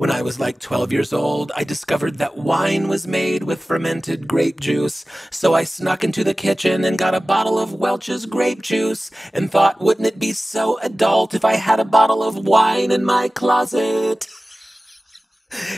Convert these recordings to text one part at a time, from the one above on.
When I was like 12 years old, I discovered that wine was made with fermented grape juice. So I snuck into the kitchen and got a bottle of Welch's grape juice and thought, wouldn't it be so adult if I had a bottle of wine in my closet?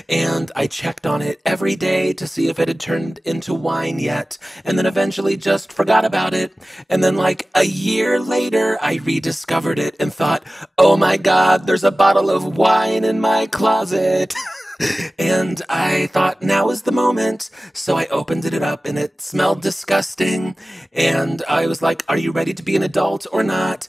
and I checked on it every day to see if it had turned into wine yet, and then eventually just forgot about it. And then, like a year later, I rediscovered it and thought, oh my god, there's a bottle of wine in my closet. and I thought now is the moment. So I opened it up and it smelled disgusting. And I was like, Are you ready to be an adult or not?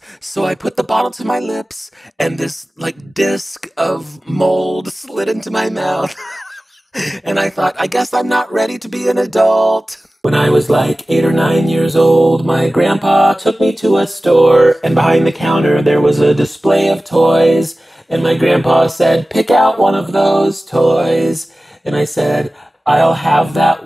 So I put the bottle to my lips and this like disc of mold slid into my mouth. and I thought, I guess I'm not ready to be an adult. When I was like eight or nine years old, my grandpa took me to a store, and behind the counter there was a display of toys and my grandpa said, Pick out one of those toys. And I said, I'll have that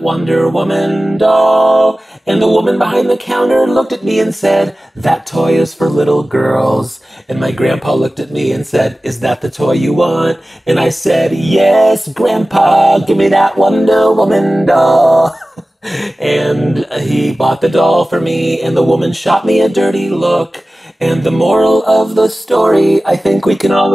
Wonder Woman doll. And the woman behind the counter looked at me and said, That toy is for little girls. And my grandpa looked at me and said, Is that the toy you want? And I said, Yes, grandpa, give me that Wonder Woman doll. and he bought the doll for me, and the woman shot me a dirty look. And the moral of the story, I think we can all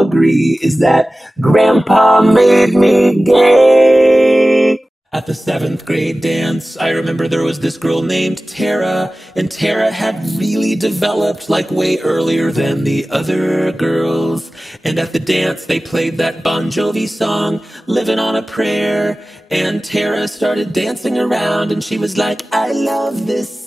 agree, is that Grandpa made me gay. At the seventh grade dance, I remember there was this girl named Tara, and Tara had really developed like way earlier than the other girls. And at the dance, they played that Bon Jovi song, Living on a Prayer, and Tara started dancing around, and she was like, I love this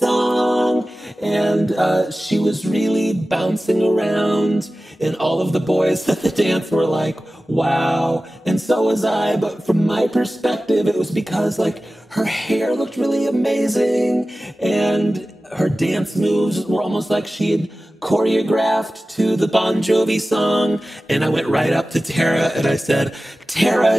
song and uh, she was really bouncing around. And all of the boys at the dance were like, wow. And so was I. But from my perspective, it was because like her hair looked really amazing and her dance moves were almost like she had choreographed to the Bon Jovi song. And I went right up to Tara and I said, Tara,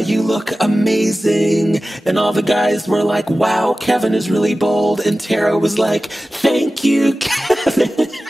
you look amazing. And all the guys were like, wow, Kevin is really bold. And Tara was like, thank you, Kevin.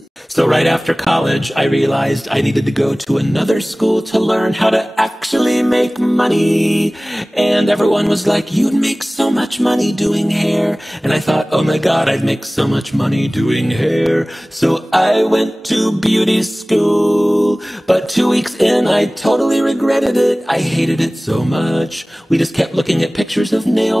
So, right after college, I realized I needed to go to another school to learn how to actually make money. And everyone was like, You'd make so much money doing hair. And I thought, Oh my God, I'd make so much money doing hair. So I went to beauty school. But two weeks in, I totally regretted it. I hated it so much. We just kept looking at pictures of nail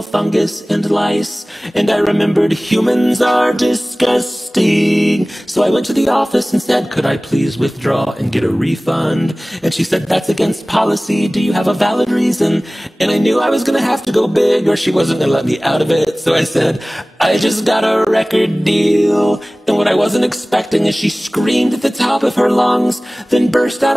fungus and lice. And I remembered humans are disgusting. So I went to the office and said, Could I please withdraw and get a refund? And she said, That's against policy. Do you have a valid reason? And I knew I was going to have to go big or she wasn't to let me out of it. So I said, I just got a record deal. And what I wasn't expecting is she screamed at the top of her lungs, then burst out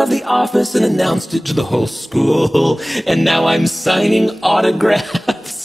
of the office and announced it to the whole school. And now I'm signing autographs.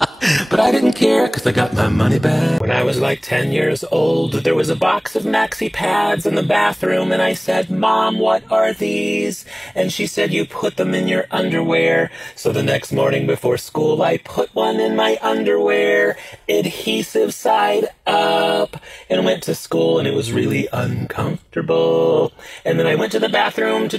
But I didn't care because I got my money back. When I was like 10 years old, there was a box of maxi pads in the bathroom, and I said, Mom, what are these? And she said, You put them in your underwear. So the next morning before school, I put one in my underwear, adhesive side up, and went to school, and it was really uncomfortable. And then I went to the bathroom to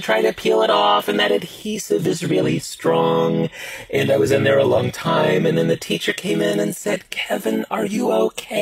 try to peel it off, and that adhesive is really strong. And I was in there a long time, and then the teacher came in and said, Kevin, are you okay?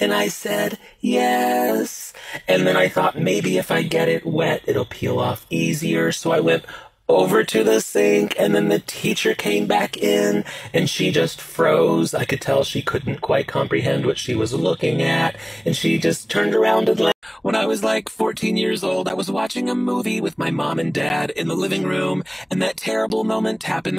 And I said, yes. And then I thought maybe if I get it wet, it'll peel off easier. So I went over to the sink and then the teacher came back in and she just froze. I could tell she couldn't quite comprehend what she was looking at and she just turned around and. When I was like 14 years old, I was watching a movie with my mom and dad in the living room and that terrible moment happened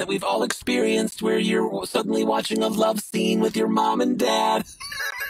that we've all experienced where you're suddenly watching a love scene with your mom and dad.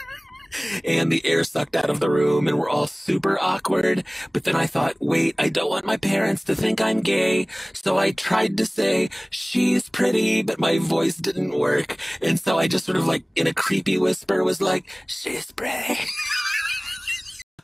and the air sucked out of the room and we're all super awkward. But then I thought, wait, I don't want my parents to think I'm gay. So I tried to say, she's pretty, but my voice didn't work. And so I just sort of like in a creepy whisper was like, she's pretty.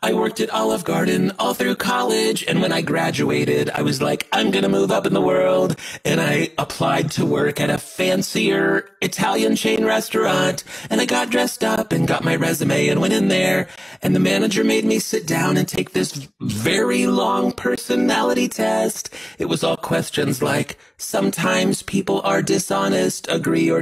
I worked at Olive Garden all through college, and when I graduated, I was like, I'm gonna move up in the world, and I applied to work at a fancier Italian chain restaurant, and I got dressed up and got my resume and went in there, and the manager made me sit down and take this very long personality test. It was all questions like, sometimes people are dishonest, agree or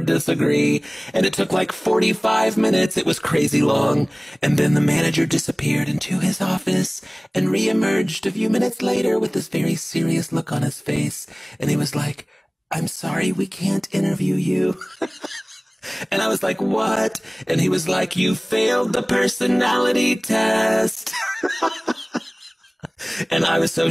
disagree, and it took like 45 minutes. It was crazy long, and then the manager disappeared into his office and reemerged a few minutes later with this very serious look on his face, and he was like, I'm sorry, we can't interview you. and I was like, what? And he was like, you failed the personality test. and I was so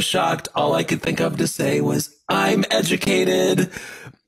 shocked. All I could think of to say was, I'm educated.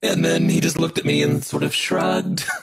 And then he just looked at me and sort of shrugged.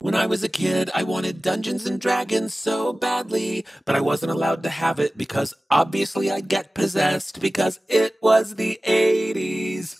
when I was a kid, I wanted Dungeons and Dragons so badly, but I wasn't allowed to have it because obviously I'd get possessed because it was the 80s.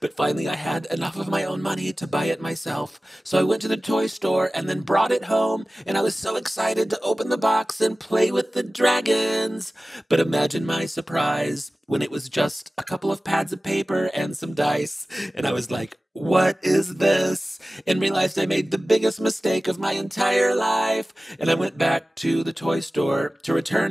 But finally, I had enough of my own money to buy it myself. So I went to the toy store and then brought it home, and I was so excited to open the box and play with the dragons. But imagine my surprise when it was just a couple of pads of paper and some dice. And I was like, what is this? And realized I made the biggest mistake of my entire life. And I went back to the toy store to return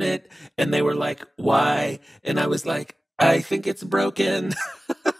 it. And they were like, why? And I was like, I think it's broken.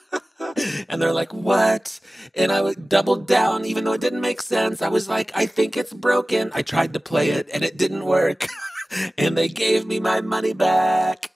and they're like, what? And I would double down, even though it didn't make sense. I was like, I think it's broken. I tried to play it and it didn't work. and they gave me my money back.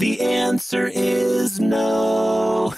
The answer is no.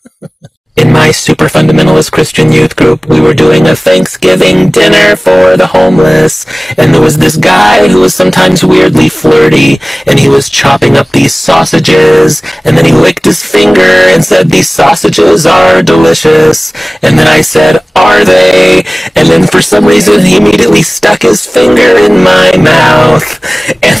in my super fundamentalist Christian youth group, we were doing a Thanksgiving dinner for the homeless, and there was this guy who was sometimes weirdly flirty, and he was chopping up these sausages, and then he licked his finger and said, these sausages are delicious, and then I said, are they? And then for some reason he immediately stuck his finger in my mouth, and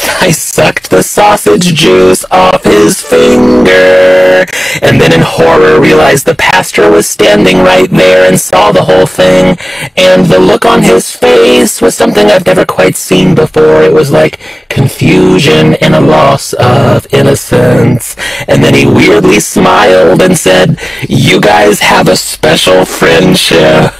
I sucked the sausage juice off his finger, and then in horror realized the pastor was standing right there and saw the whole thing, and the look on his face was something I've never quite seen before. It was like confusion and a loss of innocence, and then he weirdly smiled and said, you guys have a special friendship.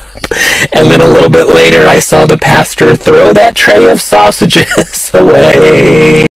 And then a little bit later, I saw the pastor throw that tray of sausages away.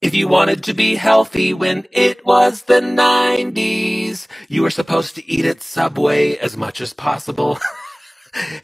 If you wanted to be healthy when it was the 90s, you were supposed to eat at Subway as much as possible.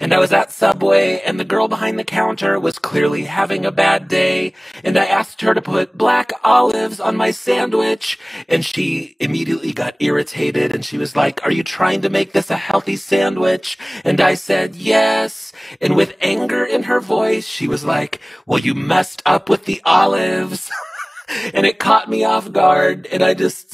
and I was at Subway, and the girl behind the counter was clearly having a bad day, and I asked her to put black olives on my sandwich, and she immediately got irritated, and she was like, Are you trying to make this a healthy sandwich? And I said, Yes. And with anger in her voice, she was like, Well, you messed up with the olives. and it caught me off guard, and I just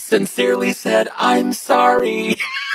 sincerely said, I'm sorry.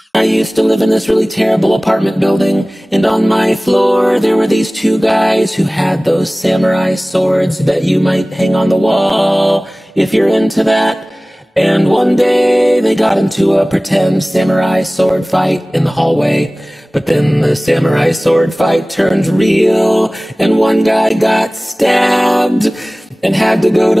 I used to live in this really terrible apartment building, and on my floor there were these two guys who had those samurai swords that you might hang on the wall if you're into that. And one day they got into a pretend samurai sword fight in the hallway. But then the samurai sword fight turned real, and one guy got stabbed and had to go to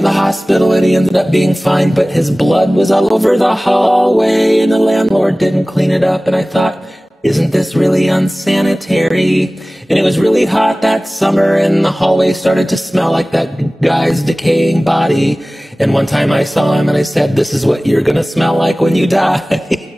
the hospital and he ended up being fine, but his blood was all over the hallway and the landlord didn't clean it up. And I thought, isn't this really unsanitary? And it was really hot that summer and the hallway started to smell like that guy's decaying body. And one time I saw him and I said, this is what you're going to smell like when you die.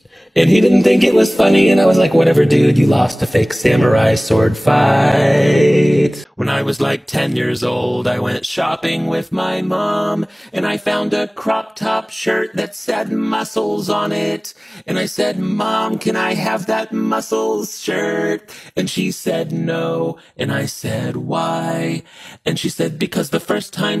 And he didn't think it was funny, and I was like, whatever, dude, you lost a fake samurai sword fight. When I was like 10 years old, I went shopping with my mom, and I found a crop top shirt that said muscles on it. And I said, Mom, can I have that muscles shirt? And she said no, and I said, why? And she said, because the first time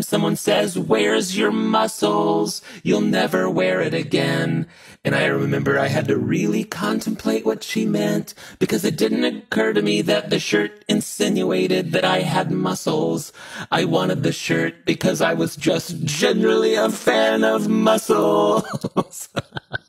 someone says, where's your muscles? You'll never wear it again. And I remember I had to really contemplate what she meant because it didn't occur to me that the shirt insinuated that I had muscles. I wanted the shirt because I was just generally a fan of muscles.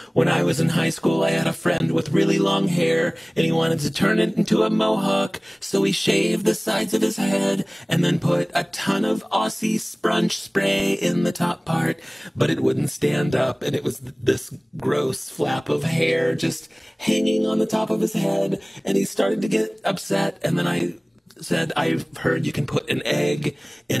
When I was in high school, I had a friend with really long hair, and he wanted to turn it into a mohawk, so he shaved the sides of his head and then put a ton of Aussie sprunch spray in the top part, but it wouldn't stand up, and it was this gross flap of hair just hanging on the top of his head, and he started to get upset, and then I said, I've heard you can put an egg in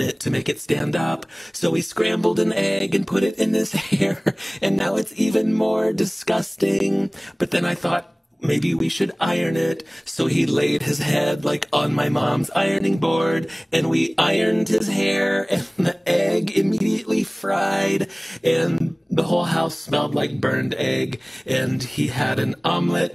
it to make it stand up. So we scrambled an egg and put it in his hair, and now it's even more disgusting. But then I thought, maybe we should iron it. So he laid his head like on my mom's ironing board and we ironed his hair and the egg immediately fried and the whole house smelled like burned egg and he had an omelet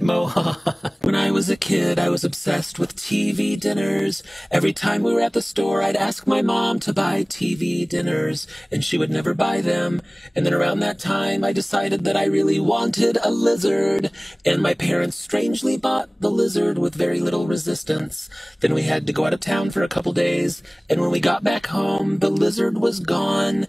mohawk. when I was a kid, I was obsessed with TV dinners. Every time we were at the store, I'd ask my mom to buy TV dinners and she would never buy them. And then around that time, I decided that I really wanted a lizard and my parents strangely bought the lizard with very little resistance. Then we had to go out of town for a couple days, and when we got back home, the lizard was gone,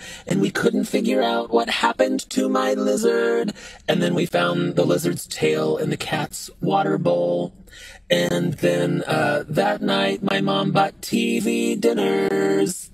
and we couldn't figure out what happened to my lizard. And then we found the lizard's tail in the cat's water bowl. And then uh, that night, my mom bought TV dinners.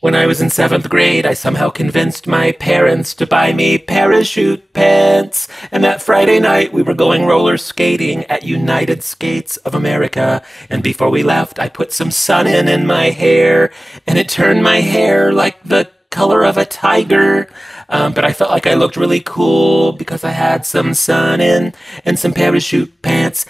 When I was in seventh grade, I somehow convinced my parents to buy me parachute pants. And that Friday night, we were going roller skating at United Skates of America. And before we left, I put some Sun-In in my hair, and it turned my hair like the color of a tiger. Um, but I felt like I looked really cool because I had some Sun-In and some parachute pants,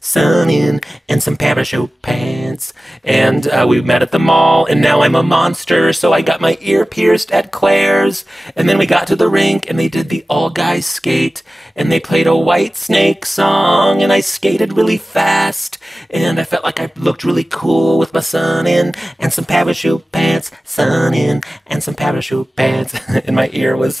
Sun-In and some parachute pants. And uh, we met at the mall, and now I'm a monster. So I got my ear pierced at Claire's, and then we got to the rink, and they did the all guys skate, and they played a Whitesnake song, and I skated really fast, and I felt like I looked really cool with my Sun-In and some parachute pants, Sun-In and some parachute pants, and my ear was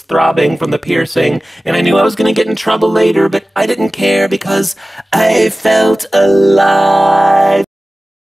throbbing from the piercing, and I knew I was to get in trouble later, but I didn't care because I felt alive.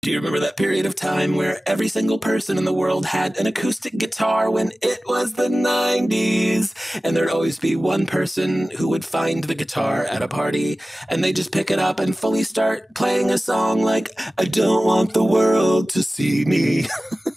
Do you remember that period of time where every single person in the world had an acoustic guitar when it was the 90s? And there'd always be one person who would find the guitar at a party and they just pick it up and fully start playing a song like, I don't want the world to see me.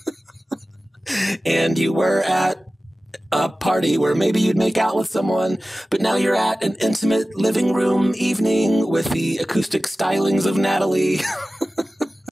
and you were at a party where maybe you'd make out with someone, but now you're at an intimate living room evening with the acoustic stylings of Natalie.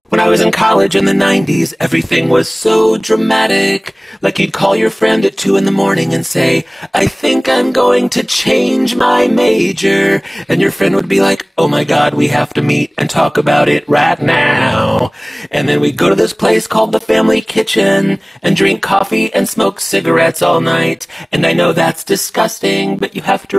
When I was in college in the 90s, everything was so dramatic. Like you'd call your friend at 2 in the morning and say, I think I'm going to change my major. And your friend would be like, oh my god, we have to meet and talk about it right now. And then we'd go to this place called the Family Kitchen and drink coffee and smoke cigarettes all night. And I know that's disgusting, but you have to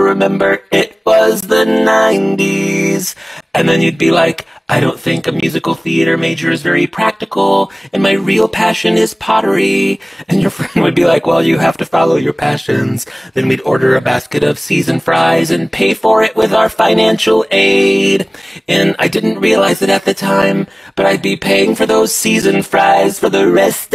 remember it was the 90s. And then you'd be like, I don't think a musical theater major is very practical, and my real passion is pottery. And your friend would be like, Well, you have to follow your passions. Then we'd order a basket of seasoned fries and pay for it with our financial aid. And I didn't realize it at the time, but I'd be paying for those seasoned fries for the rest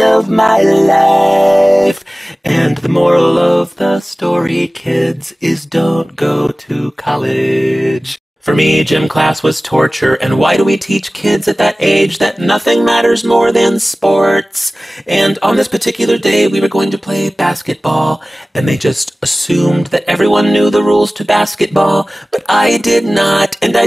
of my life. And the moral of the story, kids, is don't go to college. For me, gym class was torture, and why do we teach kids at that age that nothing matters more than sports? And on this particular day, we were going to play basketball, and they just assumed that everyone knew the rules to basketball, but I did not, and I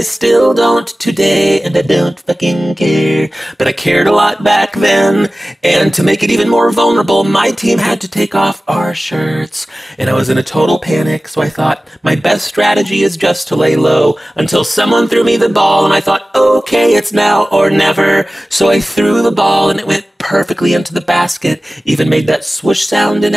still don't today, and I don't fucking care. But I cared a lot back then, and to make it even more vulnerable, my team had to take off our shirts, and I was in a total panic, so I thought my best strategy is just to lay low until someone threw me the ball and I thought, okay, it's now or never. So I threw the ball and it went perfectly into the basket, even made that swoosh sound and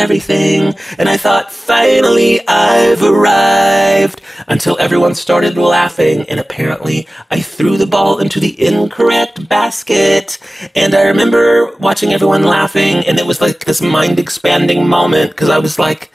everything. And I thought, finally, I've arrived. Until everyone started laughing, and apparently I threw the ball into the incorrect basket. And I remember watching everyone laughing, and it was like this mind expanding moment because I was like,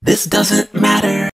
this doesn't matter.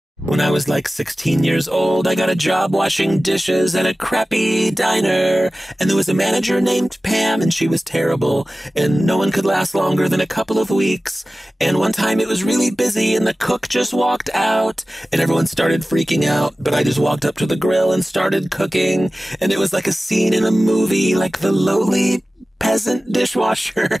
When I was like 16 years old, I got a job washing dishes at a crappy diner. And there was a manager named Pam, and she was terrible. And no one could last longer than a couple of weeks. And one time it was really busy, and the cook just walked out, and everyone started freaking out. But I just walked up to the grill and started cooking. And it was like a scene in a movie, like the lowly peasant dishwasher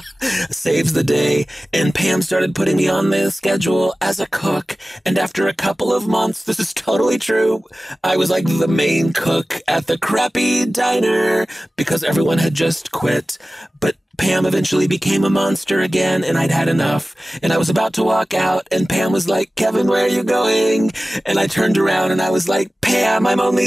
saves the day. And Pam started putting me on the schedule as a cook. And after a couple of months, this is totally true, I was like the main cook at the crappy diner because everyone had just quit. But Pam eventually became a monster again, and I'd had enough. And I was about to walk out, and Pam was like, Kevin, where are you going? And I turned around and I was like, Pam, I'm only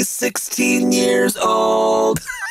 16 years old.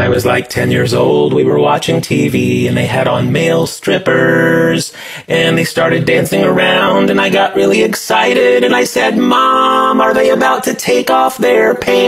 I was like 10 years old. We were watching TV and they had on male strippers and they started dancing around and I got really excited and I said, Mom, are they about to take off their pants?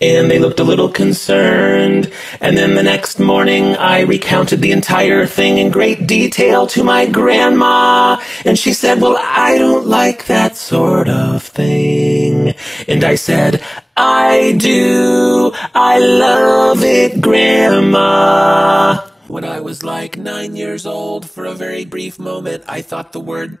And they looked a little concerned. And then the next morning I recounted the entire thing in great detail to my grandma. And she said, well, I don't like that sort of thing. And I said, I do. I love it, Grandma. When I was like nine years old, for a very brief moment, I thought the word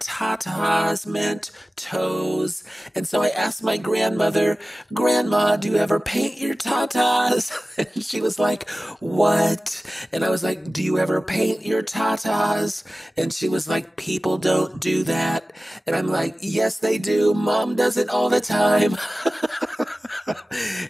tatas meant toes. And so I asked my grandmother, Grandma, do you ever paint your tatas? And she was like, What? And I was like, Do you ever paint your tatas? And she was like, People don't do that. And I'm like, Yes, they do. Mom does it all the time.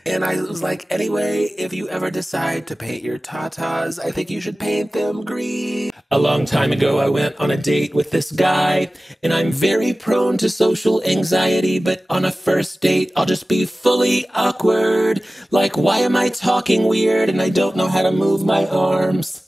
and I was like, anyway, if you ever decide to paint your tatas, I think you should paint them green. A long time ago, I went on a date with this guy, and I'm very prone to social anxiety, but on a first date, I'll just be fully awkward. Like, why am I talking weird and I don't know how to move my arms?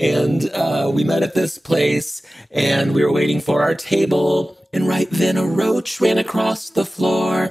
and uh, we met at this place, and we were waiting for our table, and right then a roach ran across the floor.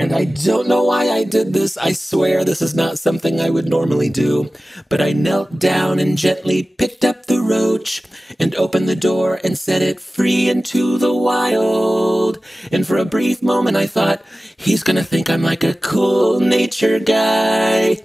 And I don't know why I did this. I swear this is not something I would normally do. But I knelt down and gently picked up the roach and opened the door and set it free into the wild. And for a brief moment, I thought, he's gonna think I'm like a cool nature guy.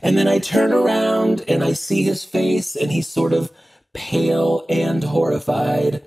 And then I turn around and I see his face and he's sort of pale and horrified.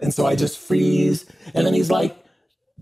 And so I just freeze. And then he's like,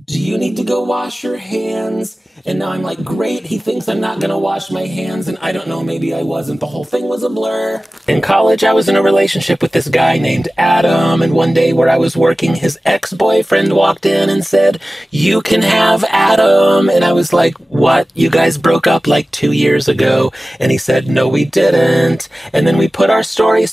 do you need to go wash your hands? And now I'm like, great, he thinks I'm not gonna wash my hands, and I don't know, maybe I wasn't. The whole thing was a blur. In college, I was in a relationship with this guy named Adam, and one day where I was working, his ex boyfriend walked in and said, You can have Adam. And I was like, What? You guys broke up like two years ago. And he said, No, we didn't. And then we put our stories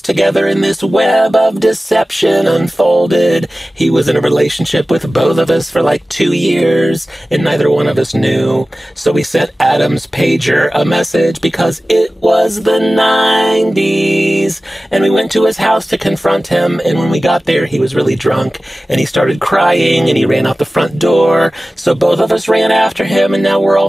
together, and this web of deception unfolded. He was in a relationship with both of us for like two years, and neither one of us knew. So we sent Adam's pager a message because it was the 90s. And we went to his house to confront him. And when we got there, he was really drunk and he started crying and he ran out the front door. So both of us ran after him. And now we're all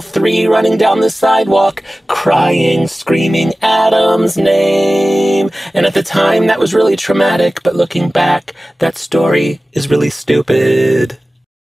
three running down the sidewalk, crying, screaming Adam's name. And at the time, that was really traumatic. But looking back, that story is really stupid.